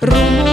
rumbo